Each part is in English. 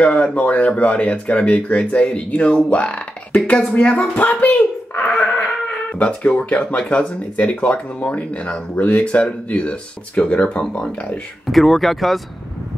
Good morning, everybody. It's gonna be a great day, and you know why? Because we have a puppy! Ah! I'm about to go work out with my cousin. It's 8 o'clock in the morning, and I'm really excited to do this. Let's go get our pump on, guys. Good workout, cuz?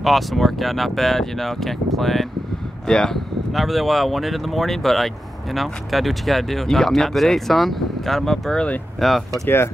Awesome workout, not bad, you know, can't complain. Yeah. Uh, not really what I wanted in the morning, but I, you know, gotta do what you gotta do. You got me up at 8, son. Got him up early. Oh, fuck yeah.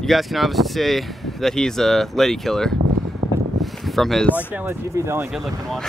You guys can obviously say that he's a lady killer from his. Well, I can't let you be the only good looking one.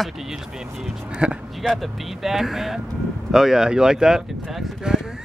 I'm sick of you just being huge. You got the bead back, man? Oh yeah, you like that? Fucking taxi driver?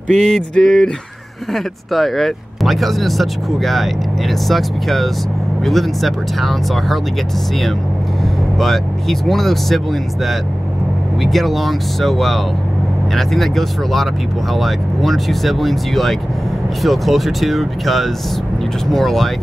Beads, dude. it's tight, right? My cousin is such a cool guy, and it sucks because we live in separate towns, so I hardly get to see him. But he's one of those siblings that we get along so well. And I think that goes for a lot of people, how like one or two siblings you like, you feel closer to because you're just more alike.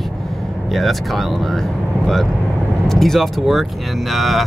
Yeah, that's Kyle and I. But he's off to work and uh,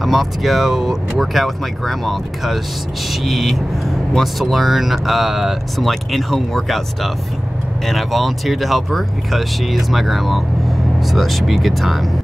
I'm off to go work out with my grandma because she wants to learn uh, some like in-home workout stuff. And I volunteered to help her because she is my grandma. So that should be a good time.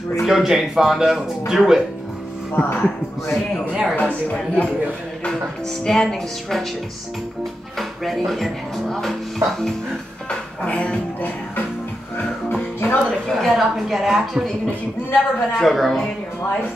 Three, Let's go, Jane Fonda. Let's do it. five. Great. There we go. Do what you. We're gonna do standing stretches. Ready? Inhale up and down. Do you know that if you get up and get active, even if you've never been active a day in your life,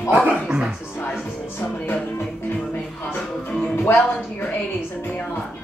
all of these exercises and so many other things can remain possible for you well into your 80s and beyond.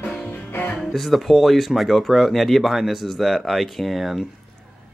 And This is the pole I use for my GoPro, and the idea behind this is that I can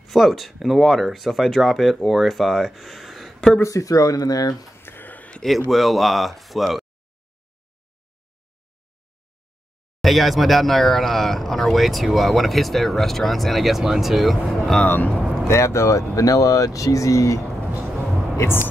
float in the water. So if I drop it or if I purposely throw it in there, it will uh, float. Hey guys, my dad and I are on, uh, on our way to uh, one of his favorite restaurants, and I guess mine too. Um, they have the vanilla cheesy. It's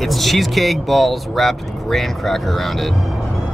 it's cheesecake balls wrapped with graham cracker around it.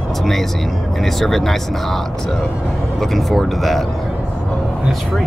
It's amazing, and they serve it nice and hot. So, looking forward to that. And it's free.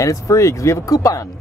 And it's free because we have a coupon.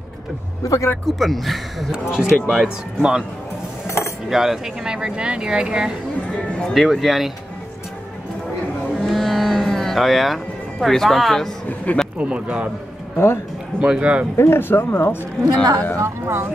We fucking got a coupon. Cheesecake bites. Come on. You got it. Taking my virginity right here. Do it, Jenny. Oh yeah? Pretty bomb. scrumptious. Oh my god. Huh? Oh my god. Maybe that's something else. No, oh, yeah. something wrong.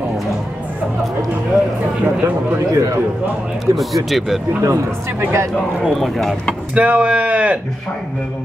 Oh no. That done pretty good too. Give him a good, Stupid. good dunk. Mm, stupid good. Oh my god. Snowing!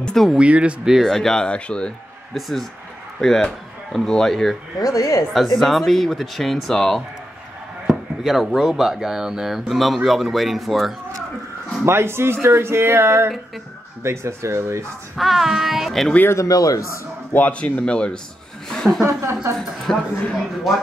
It's the weirdest beer I got actually. This is, look at that, under the light here. it really is. A zombie with a chainsaw. We got a robot guy on there. The moment we've all been waiting for. My sister's here! Big sister at least. Hi. And we are the Millers, watching the Millers.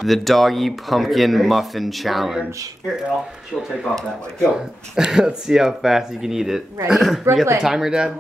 the Doggy Pumpkin Muffin Challenge. Here, Elle. She'll take off that way. Go. Let's see how fast you can eat it. Ready? You got the timer, Dad?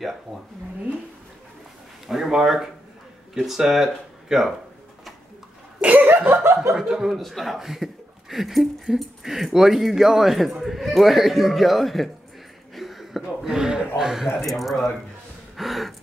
Yeah, hold on. Ready? On your mark. Get set. Go. tell, me, tell me when to stop. What are you going? Where are you going?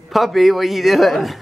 Puppy, what are you doing?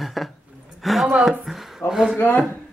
Almost. Almost gone?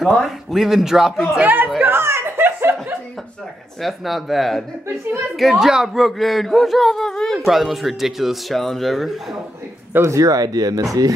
Gone? Leaving droppings everywhere. It's gone. 17 seconds. That's not bad. but she was Good walking. job, Brooklyn. Good job, Puppy. Probably the most ridiculous challenge ever. That was your idea, Missy.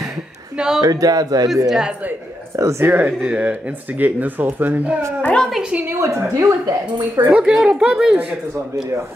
No. Her Dad's It idea. was Dad's idea. That was your idea, instigating this whole thing. I don't think she knew what to do with it when we first. Look at them I puppies! I get this on video.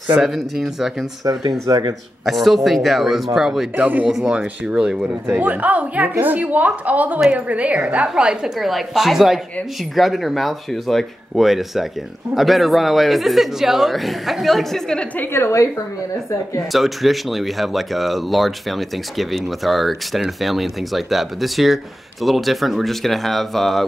17 seconds. 17 seconds. I still think that was muffin. probably double as long as she really would have taken. Well, oh yeah, because she walked all the way over there. That probably took her like five She's like, seconds. she grabbed it in her mouth. She was like, wait a second. I better run away with this Is this a joke? I feel like she's gonna take it away from me in a second. So traditionally we have like a large family Thanksgiving with our extended family and things like that. But this year it's a little different. We're just gonna have uh,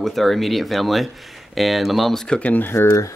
with our immediate family. And my mom's cooking her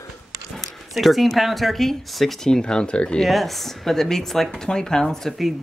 16 pound turkey? 16 pound turkey. Yes, but it meets like 20 pounds to feed.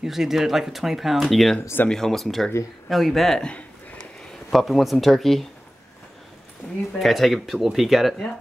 Usually did it like a 20 pound. You gonna send me home with some turkey? Oh, you bet. Puppy wants some turkey. You bet. Can I take a little peek at it? Yeah.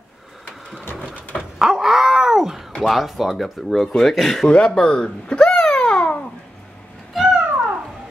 Ow, ow! Wow, I fogged up real quick. Look at that bird.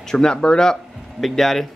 Trim that bird up, Big Daddy.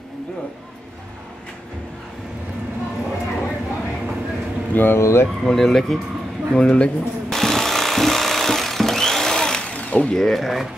You want a little lick? You want a little licky? You want a little licky? Oh yeah.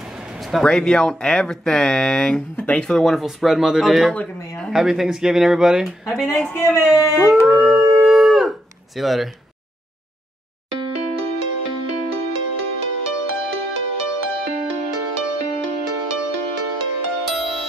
Gravy on everything. Thanks for the wonderful spread, Mother Oh, dear. don't look at me, huh? Happy Thanksgiving, everybody. Happy Thanksgiving! See you later.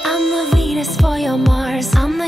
I'm the Venus for your Mars. I'm the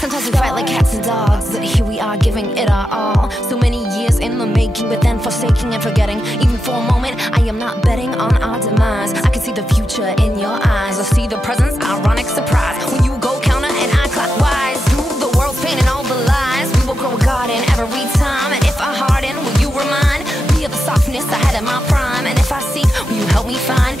Sometimes we fight like cats and dogs, but here we are giving it our all. So many years in the making, but then forsaking and forgetting. Even for a moment, I am not betting on our demise. I can see the future in your eyes. I see the presence, ironic surprise. When you go counter and I clockwise, through the world's pain and all the lies, we will grow a garden every time. And if I harden, will you remind me of the softness I had in my prime? And if I seek, will you help me find?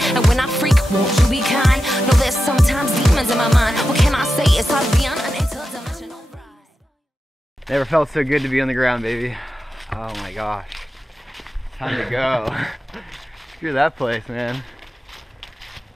Never felt so good to be on the ground, baby. Oh my gosh. Time to go. Screw that place, man.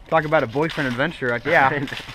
Talk about a boyfriend adventure. Yeah.